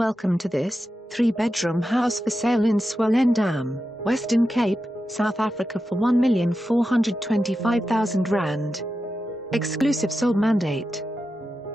Welcome to this, three-bedroom house for sale in Swellendam, Western Cape, South Africa for R1,425,000. Exclusive sole mandate.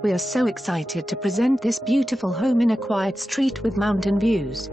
We are so excited to present this beautiful home in a quiet street with mountain views.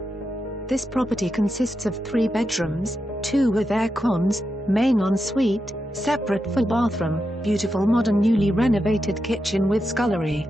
This property consists of three bedrooms, two with air cons, main ensuite, separate full bathroom, beautiful modern newly renovated kitchen with scullery.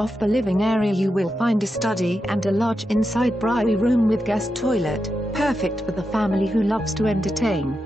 Off the living area you will find a study and a large inside braai room with guest toilet, perfect for the family who loves to entertain.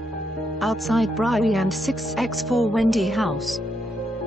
Outside braai and 6x4 Wendy House.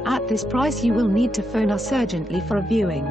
At this price you will need to phone us urgently for a viewing.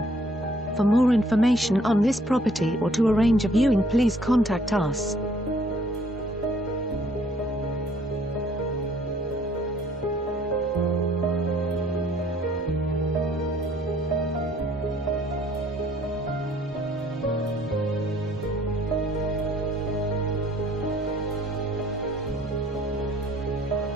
For more information on this property or to arrange a viewing please contact us.